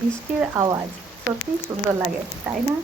বৃষ্টির আওয়াজ। সত্যিই সুন্দর লাগে, তাই না?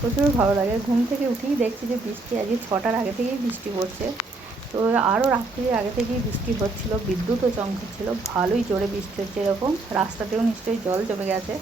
প্রচুর ভালো লাগে। ঘুম থেকে উঠেই দেখছি যে বৃষ্টি আজকে ছটার আগে থেকেই বৃষ্টি পড়ছে। তো আরও রাত্রির আগে থেকেই বৃষ্টি হচ্ছিল, বিদ্যুৎও চমকাচ্ছিল, ভালোই জোরে বৃষ্টি হচ্ছে এরকম। রাস্তাতেও নিশ্চয়ই জল জমে গেছে।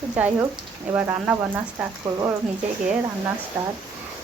তো যাই হোক, এবার রান্না বান্না স্টার্ট করব নিজে গিয়ে রান্না স্টার্ট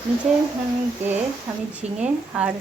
নিচে গিয়ে আমি ঝিঙে আর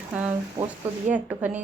পোস্ত দিয়ে একটুখানি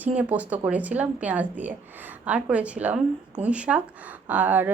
ঝিঙে পোস্ত করেছিলাম, পেঁয়াজ দিয়ে। আর করেছিলাম পুঁই শাক আর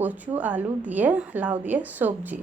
কচু, আলু দিয়ে, লাউ দিয়ে সবজি।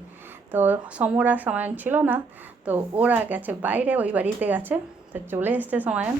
তো সমরা সামায়ন ছিল না, তো ওরা গেছে বাইরে, ওই বাড়িতে গেছে। তো চলে এসছে সামায়ন।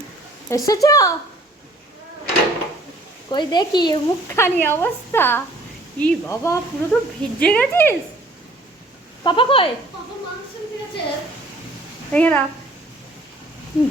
এসেছ? কই দেখি, মুখখানি অবস্থা। কি বাবা, পুরো তো ভিজে গেছিস? পাপা কই? ভেঙে রাখ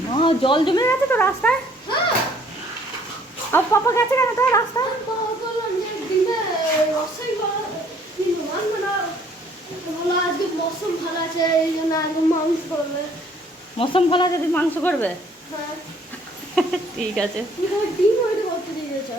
মা জল জমে গেছে তো রাস্তায়। আর পাপা গেছে কেন তোর রাস্তায়? মৌসুম ভালো আছে মাংস করবে? হ্যাঁ ঠিক আছে। দিয়েছ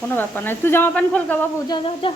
কোনো ব্যাপার নয় তুই জামা প্যান্ট খোল বাবু যা যা যা।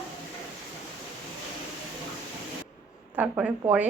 তারপরে পরে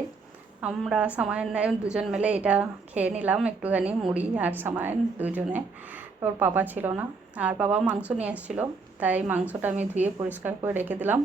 আমরা সামায়ন দুজন মিলে এটা খেয়ে নিলাম একটুখানি, মুড়ি আর সামায়ন দুজনে। ওর পাপা ছিল না, আর বাবা মাংস নিয়ে এসেছিল, তাই মাংসটা আমি ধুয়ে পরিষ্কার করে রেখে দিলাম।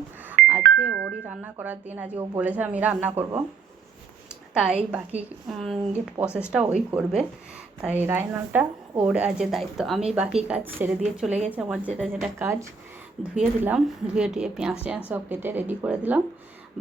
আজকে ওরই রান্না করার দিন, আজকে ও বলেছে আমি রান্না করব। তাই বাকি যে প্রসেসটা ওই করবে। তাই রান্নাটা ওর আজ দায়িত্ব। আমি বাকি কাজ সেরে দিয়ে চলে গেছে, আমার যেটা যেটা কাজ, ধুয়ে দিলাম। ধুয়ে টুয়ে পেঁয়াজ টেঁয়াজ সব কেটে রেডি করে দিলাম।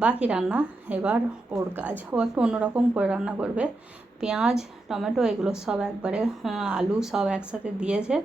বাকি রান্না এবার ওর কাজ। ও একটু অন্যরকম করে রান্না করবে। পেঁয়াজ, টমেটো এগুলো সব একবারে আলু সব একসাথে দিয়েছে।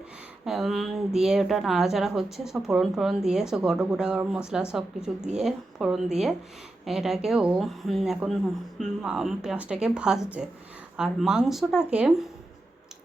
দিয়ে ওটা নাড়াচাড়া হচ্ছে। সব ফোড়ন টোড়ন দিয়ে, সব গটো গোটা গরম মশলা সব কিছু দিয়ে, ফোড়ন দিয়ে এটাকে ও এখন পেঁয়াজটাকে ভাজছে। আর মাংসটাকে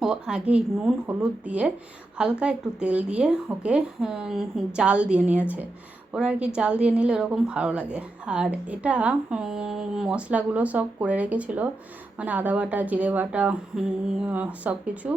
ও আগেই নুন, হলুদ দিয়ে হালকা একটু তেল দিয়ে ওকে জাল দিয়ে নিয়েছে। ওরা আর কি চাল দিয়ে নিলে ওরকম ভালো লাগে। আর এটা মশলাগুলো সব করে রেখেছিল। মানে আদা বাটা, জিরে বাটা সব কিছু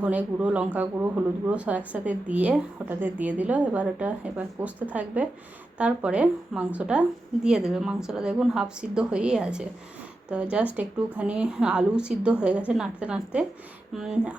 ধনে গুঁড়ো, লঙ্কা গুঁড়ো, হলুদ গুঁড়ো সব একসাথে দিয়ে ওটাতে দিয়ে দিল। এবার ওটা, এবার কষতে থাকবে। তারপরে মাংসটা দিয়ে দেবে। মাংসটা দেখুন হাফ সিদ্ধ হয়েই আছে। তো জাস্ট একটুখানি আলু সিদ্ধ হয়ে গেছে নাড়তে নাড়তে।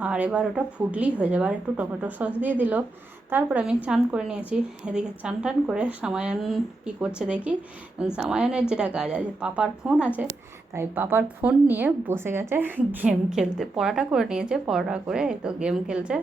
আর এবার ওটা ফুটলেই হয়ে যাবে। আর একটু টমেটো সস দিয়ে দিল। তারপর আমি চান করে নিয়েছি। এদিকে চান টান করে সামায়ন কী করছে দেখি? সামায়নের যেটা কাজ আছে, পাপার ফোন আছে। তাই পাপার ফোন নিয়ে বসে গেছে গেম খেলতে। পড়াটা করে নিয়েছে, পড়াটা করে এই তো গেম খেলছে।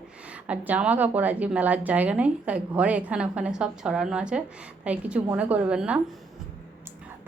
আর জামা কাপড় আজকে মেলার জায়গা নেই, তাই ঘরে এখানে ওখানে সব ছড়ানো আছে। তাই কিছু মনে করবেন না।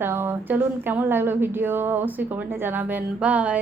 তো চলুন কেমন লাগল ভিডিও অবশ্যই কমেন্টে জানাবেন। বাই